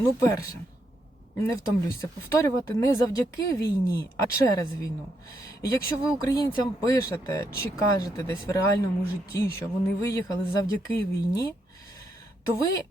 Ну, перше, не втомлюся повторювати не завдяки війні, а через війну. Якщо ви українцям пишете чи кажете десь в реальному житті, що вони виїхали завдяки війні, то ви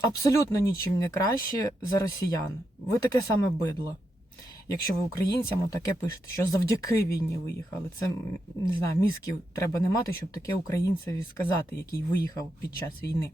абсолютно нічим не кращі за росіян. Ви таке саме бидло. Якщо ви українцям таке пишете, що завдяки війні виїхали. Це не знаю, мізків треба не мати, щоб таке українцеві сказати, який виїхав під час війни.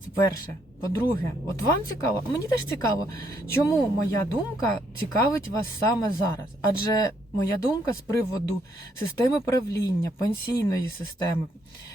Це перше. По-друге, от вам цікаво, а мені теж цікаво, чому моя думка цікавить вас саме зараз? Адже моя думка з приводу системи правління, пенсійної системи,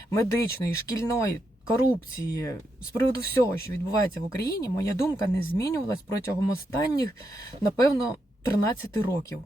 медичної, шкільної, корупції, з приводу всього, що відбувається в Україні, моя думка не змінювалась протягом останніх, напевно, 13 років.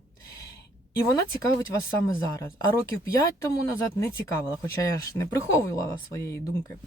І вона цікавить вас саме зараз. А років 5 тому назад не цікавила, хоча я ж не приховувала своєї думки.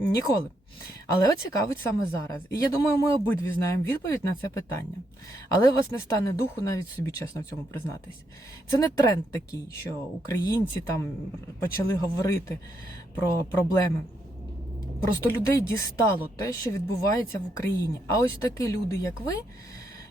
Ніколи. Але от цікавить саме зараз. І я думаю, ми обидві знаємо відповідь на це питання. Але у вас не стане духу навіть собі чесно в цьому признатись. Це не тренд такий, що українці там почали говорити про проблеми. Просто людей дістало те, що відбувається в Україні. А ось такі люди, як ви,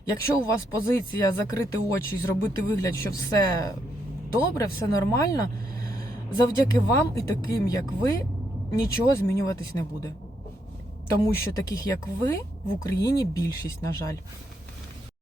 якщо у вас позиція закрити очі і зробити вигляд, що все добре, все нормально, завдяки вам і таким, як ви, нічого змінюватись не буде. Тому що таких, як ви, в Україні більшість, на жаль.